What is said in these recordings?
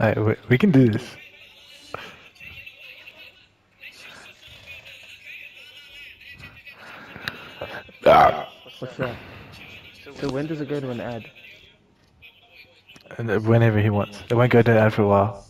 Alright, we, we can do this. Ah, What's that? So when does it go to an ad? and whenever he wants. It won't go to an ad for a while.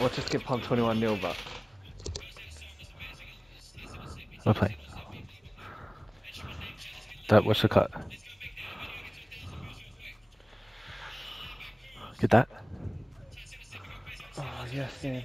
Or just get pumped 21 nil, but We're. That what's the cut? Get that? oh yes, yeah.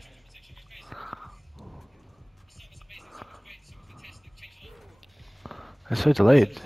It's so delayed.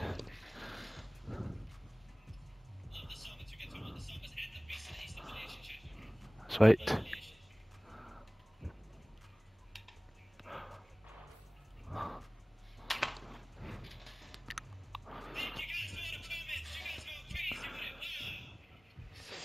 Let's wait.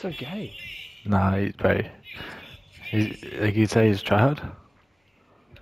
So gay. Nah, he's very. He's, like you'd say he's tryhard.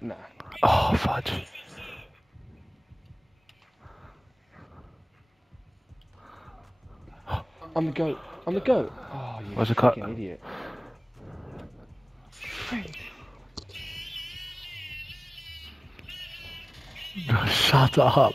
Nah. Oh fudge. I'm the goat. I'm the goat. Oh, you What's the cut? idiot. Shut up.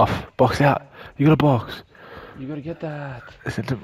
Off. Box out. You got a box. You gotta get that. To.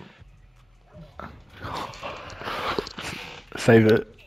Save it.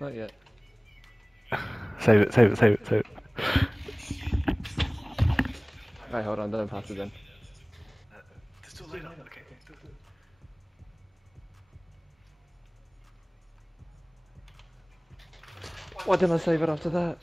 Not yet. Save it. Save it. Save it. Save it. Right, hold on. Don't pass it then. Why didn't I save it after that?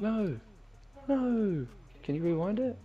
No. No. Can you rewind it?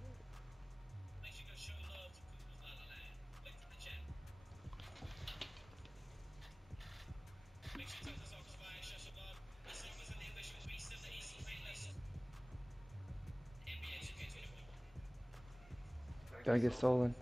Don't get stolen.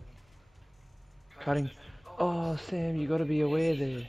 Cutting. Oh, Sam, you gotta be aware there.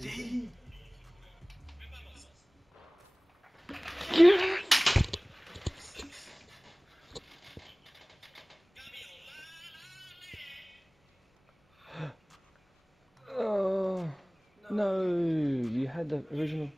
Yes! Oh, no, you had the original.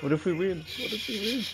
What if we win? What if we win?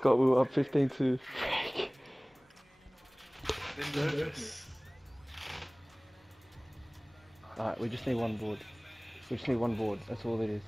Scott, we were up 15 to. Alright, we just need one board. We just need one board, that's all it is.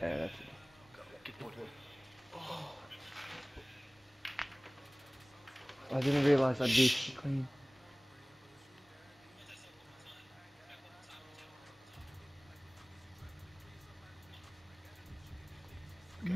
Yeah, that's it. I didn't realise I'd be clean.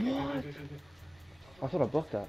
What? I thought I blocked that.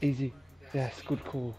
Easy. Yes, good call.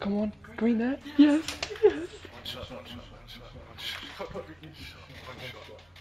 Come on, green that. Yes, yes. Oh,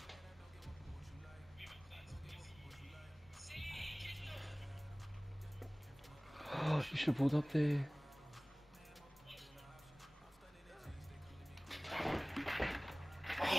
you should have pulled up there.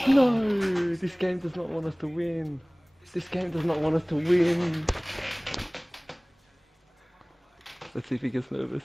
No, this game does not want us to win. This game does not want us to win. Let's see if he gets nervous.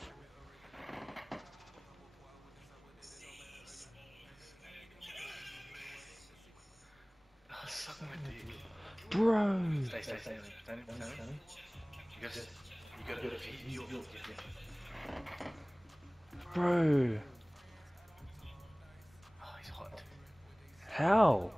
Bro. Bro. Oh, he's hot. How?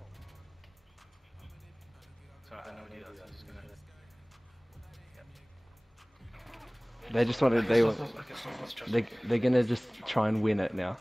Just gonna. They just wanted. They want. They they're gonna just try and win it now.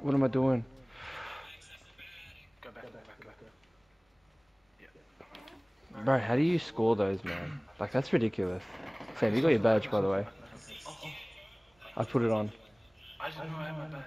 What am I doing? Bro, how do you score those, man? Like, that's ridiculous. Sam, you got your badge, by the way. I put it on. I didn't know I my badge.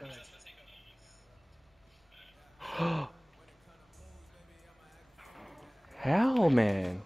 How, man?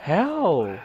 How?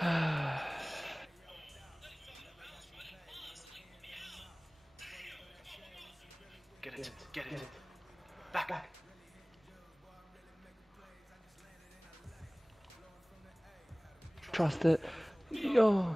Get it, get it. Back, back. Trust it. Yo.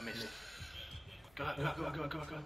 I missed. Go, go, go, go, go, go.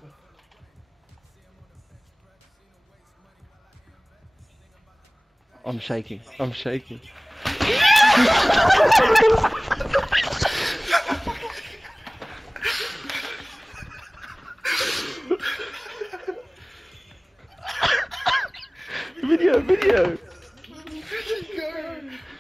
I'm shaking. I'm shaking.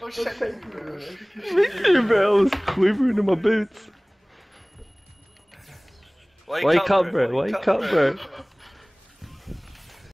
Oh, shit. I was quivering in my boots. Wake up, bro. Wake up, bro.